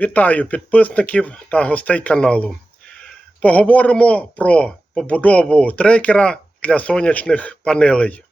Вітаю підписників та гостей каналу. Поговоримо про побудову трекера для сонячних панелей.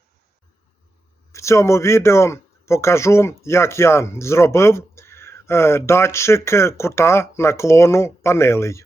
В цьому відео покажу, як я зробив е, датчик кута наклону панелей.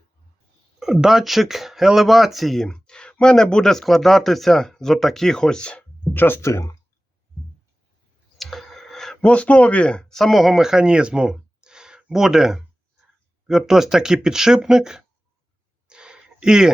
Датчик елевації в мене буде складатися з отаких ось частин. В основі самого механізму буде ось такий підшипник і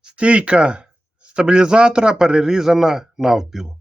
стійка стабілізатора перерізана навпіл.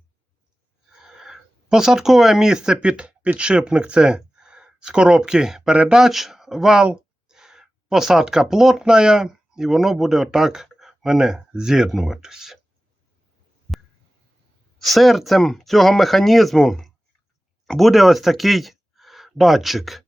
Посадкове місце під підшипник це з коробки передач вал. Посадка плотна, і воно буде отак в мене з'єднуватись. Серцем цього механізму буде ось такий датчик.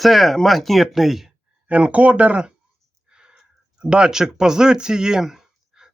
Це магнітний енкодер, датчик позиції.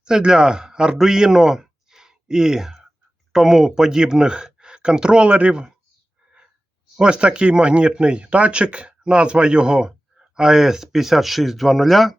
Це для Arduino і тому подібних контролерів. Ось такий магнітний датчик. Назва його AS5620.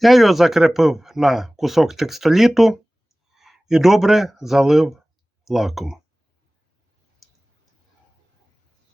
Я його закріпив на кусок текстоліту і добре залив лаком.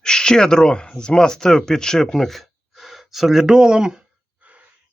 Щедро змастив підшипник солідолом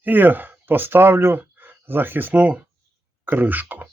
і поставлю захисну кришку.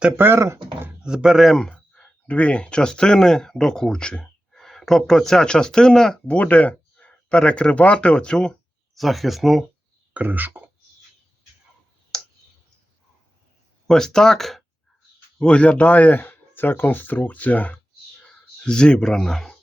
Тепер зберемо дві частини до кучі. Тобто ця частина буде перекривати оцю захисну кришку. Ось так виглядає ця конструкція зібрана.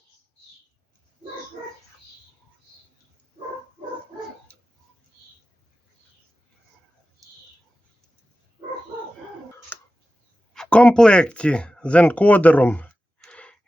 Комплекті з енкодером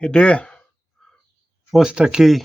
йде ось такий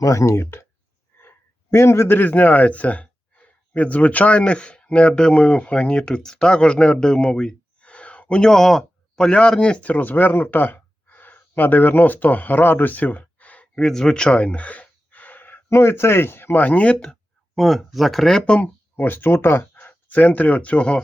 магніт. Він відрізняється від звичайних неодимових магнітів, це також неодимовий. У нього полярність розвернута на 90 градусів від звичайних. Ну і цей магніт ми закрепимо ось тут в центрі оцього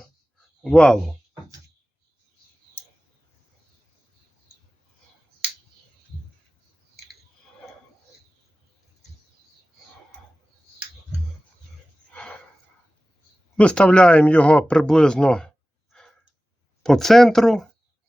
валу. Виставляємо його приблизно по центру.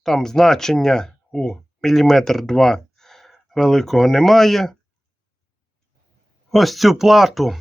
Там значення у міліметр 2 великого немає. Ось цю плату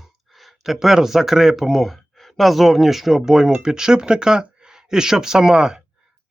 тепер закрепимо на зовнішню обойму підшипника. І щоб сама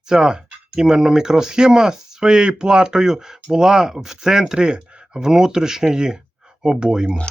ця іменно мікросхема своєю платою була в центрі внутрішньої обойми.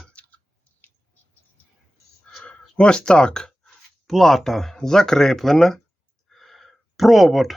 Ось так. Плата закреплена. Провод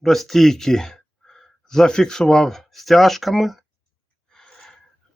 до стійки зафіксував стяжками.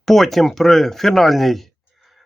Потім при фінальній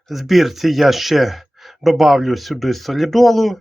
збірці я ще добавлю сюди солідолу,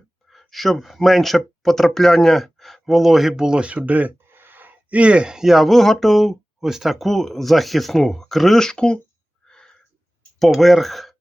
щоб менше потрапляння вологи було сюди. І я виготовив ось таку захисну кришку поверх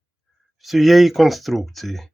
всієї конструкції.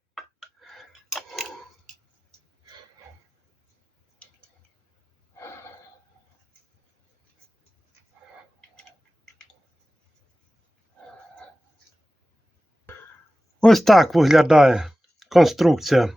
Ось так виглядає конструкція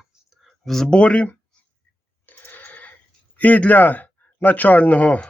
в зборі. І для начального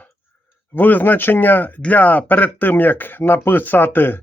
визначення, для перед тим, як написати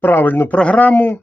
правильну програму,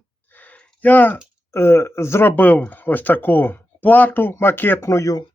я е, зробив ось таку плату макетною,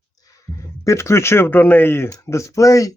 підключив до неї дисплей,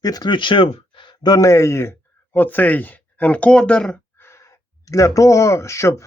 підключив до неї оцей енкодер для того, щоб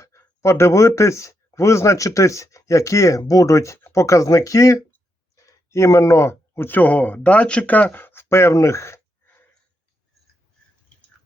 подивитись, визначитись, які будуть показники іменно у цього датчика в певних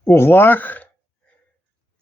углах,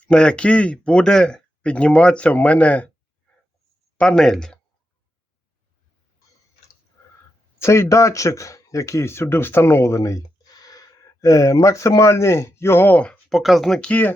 на який буде підніматися в мене панель. Цей датчик, який сюди встановлений, е, максимальні його показники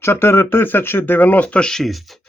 4096.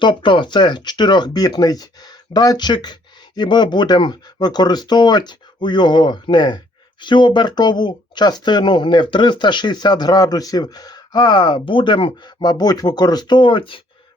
Тобто це 4-бітний датчик, і ми будемо використовувати у його не всю обертову частину, не в 360 градусів, а будемо, мабуть, використовувати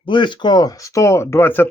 близько 120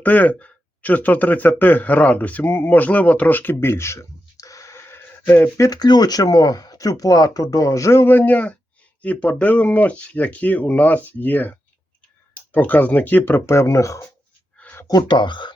чи 130 градусів, можливо, трошки більше. Е, Підключимо цю плату до живлення і подивимось, які у нас є показники при певних кутах.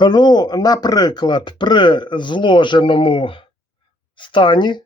Ну, наприклад, при зложеному стані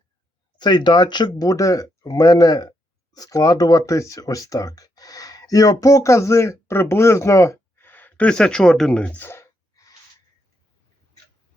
цей датчик буде в мене складуватись ось так. Його покази приблизно 1000 одиниць.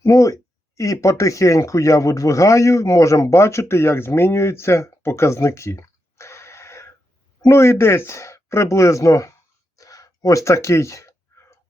Ну, і потихеньку я видвигаю, можемо бачити, як змінюються показники. Ну і десь приблизно ось такий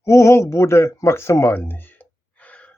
угол буде максимальний.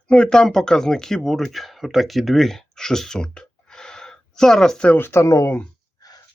Ну і там показники будуть отакі 2600. Зараз це встановимо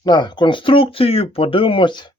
на конструкцію, подивимось,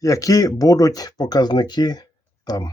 які будуть показники там.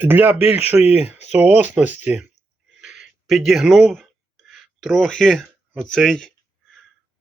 Для більшої соосності підігнув трохи оцей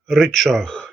рычаг.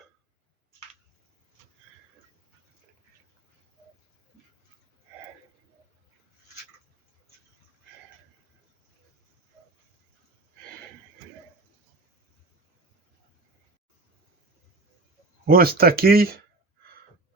Ось такий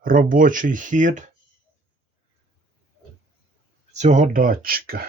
робочий хід цього датчика.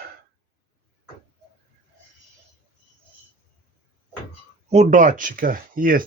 У датчика є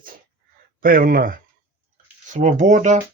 певна свобода в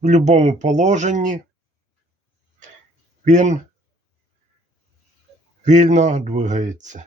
будь-якому положенні. Він вільно двигається.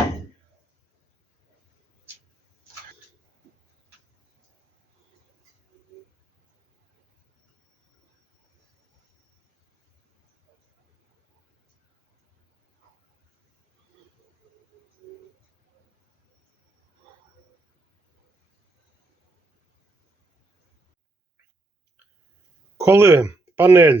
Коли панель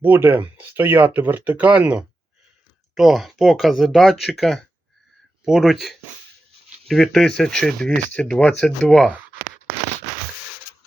буде стояти вертикально, то покази датчика будуть 2222.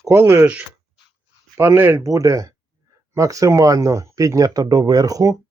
Коли ж панель буде максимально піднята до верху,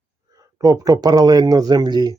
тобто паралельно землі,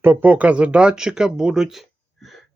то покази датчика будуть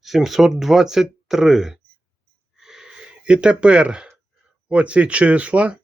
723. І тепер оці числа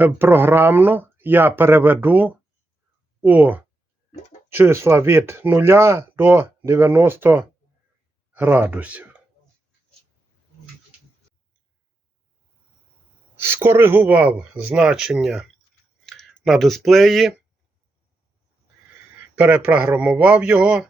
е, програмно я переведу у числа від 0 до 90 градусів. Скоригував значення на дисплеї, перепрограмував його.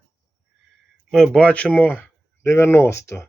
Ми бачимо 90.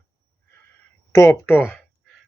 Тобто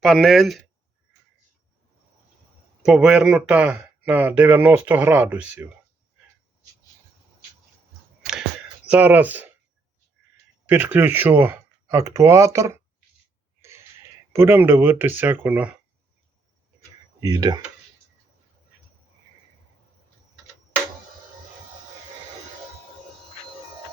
панель повернута на 90 градусів. Зараз підключу актуатор. Будемо дивитися, як воно їде.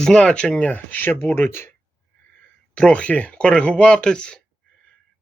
Значення ще будуть трохи коригуватись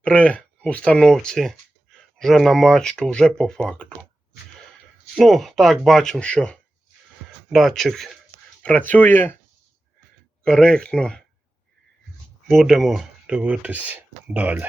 при установці вже на мачту, вже по факту. Ну, так, бачимо, що датчик працює коректно. Будемо дивитись далі.